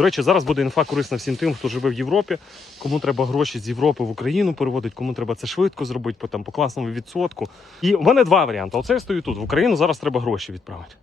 До речі, зараз буде інфа корисна всім тим, хто живе в Європі, кому треба гроші з Європи в Україну переводити, кому треба це швидко зробити по, там, по класному відсотку. І у мене два варіанти. Оце я стою тут. В Україну зараз треба гроші відправити.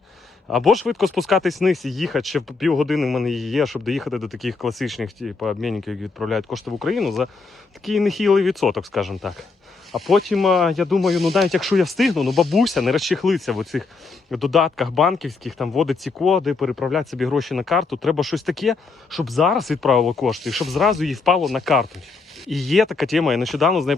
Або швидко спускатись вниз і їхати. Ще півгодини в мене є, щоб доїхати до таких класичних типу, обмінників, які відправляють кошти в Україну за такий нехилий відсоток, скажімо так. А потім, я думаю, ну навіть якщо я встигну, ну бабуся не розчехлиться в цих додатках банківських, там вводить ці коди, переправляти собі гроші на карту. Треба щось таке, щоб зараз відправило кошти, і щоб зразу їй впало на карту. І є така тема, я нещодавно з нею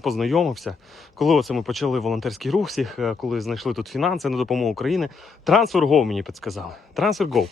познайомився. Коли оце ми почали волонтерський рух всіх, е, коли знайшли тут фінанси на допомогу Україні. TransferGo мені підказали. TransferGo.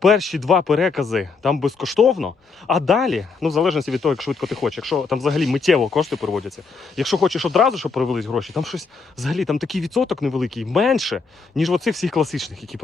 Перші два перекази там безкоштовно, а далі, ну в залежності від того, як швидко ти хочеш, якщо там взагалі миттєво кошти переводяться. Якщо хочеш одразу, щоб перевелись гроші, там щось взагалі там такий відсоток невеликий, менше, ніж оцих всіх класичних, які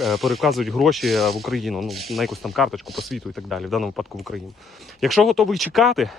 е, переказують гроші е, в Україну, ну на якусь там карточку по світу і так далі, в даному випадку в Україну. Якщо готовий чекати,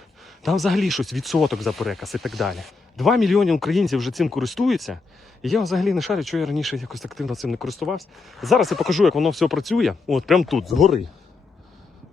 там взагалі щось відсоток за переказ і так далі. Два мільйони українців вже цим користуються. І я взагалі не шарю, що я раніше якось активно цим не користувався. Зараз я покажу, як воно все працює. От, прямо тут, згори.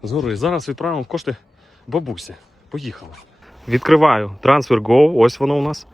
Згори. Зараз відправимо кошти бабусі. Поїхали. Відкриваю TransferGo. Ось воно у нас.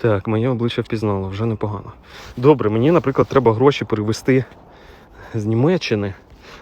Так, моє обличчя впізнало, вже непогано. Добре, мені, наприклад, треба гроші перевести з Німеччини.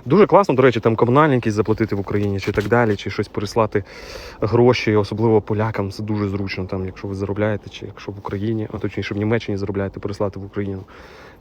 Дуже класно, до речі, там комунальники заплатити в Україні чи так далі, чи щось переслати гроші, особливо полякам. Це дуже зручно, там, якщо ви заробляєте, чи якщо в Україні, а точніше в Німеччині заробляєте, переслати в Україну.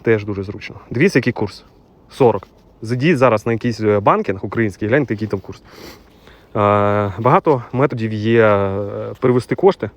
Теж дуже зручно. Дивіться, який курс. 40. Зайдіть зараз на якийсь е, банкінг український, гляньте, який там курс. Е, Багато методів є е, перевести кошти.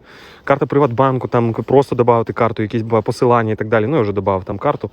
Карта Приватбанку, там просто додати карту, якісь посилання і так далі. Ну, я вже додав там карту.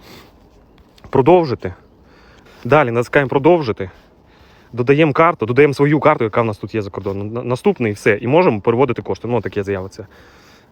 Продовжити. Далі натискаємо продовжити. Додаємо карту, додаємо свою карту, яка в нас тут є за кордоном. Наступний все. І можемо переводити кошти. Ну, таке з'явиться.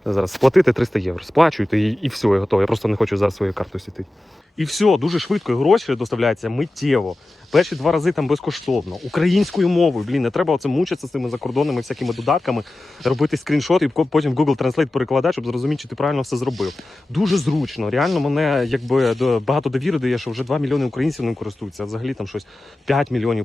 Зараз сплатити 300 євро. Сплачуєте і, і все, і готово. Я просто не хочу зараз своєю картою світити. І все, дуже швидко. І гроші доставляються миттєво. Перші два рази там безкоштовно. Українською мовою. Блін, не треба оце мучитися з цими закордонними всякими додатками, робити скріншот і потім Google Translate перекладати, щоб зрозуміти, чи ти правильно все зробив. Дуже зручно. Реально мене якби багато довіри дає, що вже 2 мільйони українців ним користуються, а взагалі там щось 5 мільйонів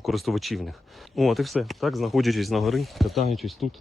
користувачів них. От і все. Так, знаходячись на горі, катаючись тут.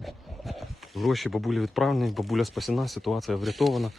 Гроші бабулі відправлені, бабуля спасена, ситуація врятована.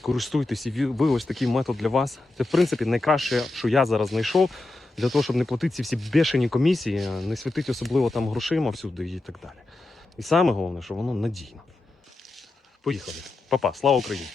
Користуйтесь, і ви- ось такий метод для вас. Це в принципі найкраще, що я зараз знайшов, для того, щоб не платити ці всі бешені комісії, не світити особливо там грошима всюди і так далі. І саме головне, що воно надійно. Поїхали. Папа, слава Україні!